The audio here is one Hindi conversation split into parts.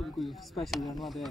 तो भी कोई स्पेशल जानवा दे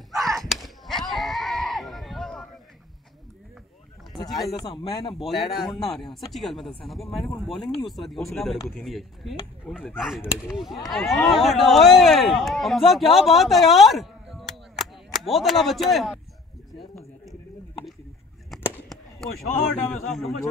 सच्ची गल दसा मैं ना बॉलिंग ढूंढना आ रहा सच्ची गल मैं दसा ना मैंने कोई बॉलिंग नहीं उस तरह दी उसने तेरे को थी नहीं आई। उसने थी नहीं को। ओए हमजा क्या बात है यार? बहुत अल्लाह बच्चे वो शॉट है मैं साहब समझ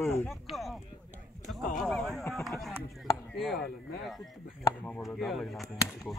ये हाल है मैं खुद मेरे मामा को डर लगना था इनको को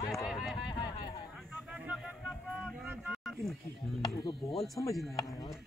क्या करना वो तो बॉल समझ नहीं आ रहा यार।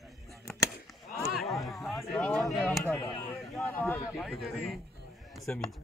समीज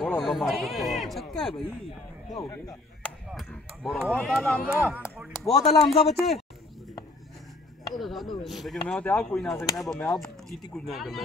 बड़ा लंबा छक्का है भाई। क्या हो गया? बड़ा बहुत हमजा बच्चे। लेकिन मैं तो आप कोई ना सकना मैं आप चीटी कुछ ना कर ले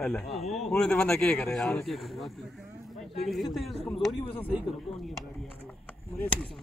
हले उन्हें तो बंदा क्या करे यार लेकिन ये तो कमज़ोरी वैसा सही करो मेरे सी से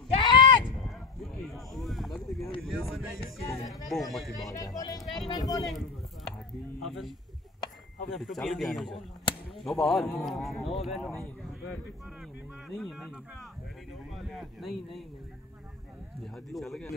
लगता है कि यार वो मती बात है अभी चल गया नो बाल नो वैन नहीं नहीं नहीं नहीं नहीं नहीं याद चल गया।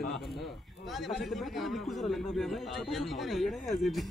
अच्छा तो बैठा निक्कू जरा लगना पिया मैं छोटा सा निक्का नहीं ऐसे भी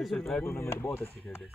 इसे ट्राई टूर्नामेंट बहुत अच्छी खेले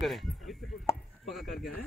करें पक्का कर गया है।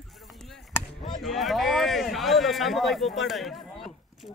है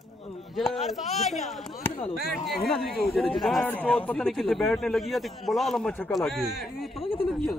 है पता नहीं कितने बैठने लगी है बड़ा लंबा छक्का लग गया पता कितने लगी है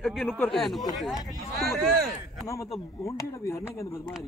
अगे नुक्कर नुक्कर ते तो तो ना मतलब हुन जेड़ा भी हरने के अंदर बस बाहर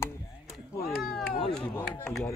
यार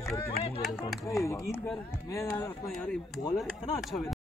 यकीन कर मैं अपना यार बॉलर इतना अच्छा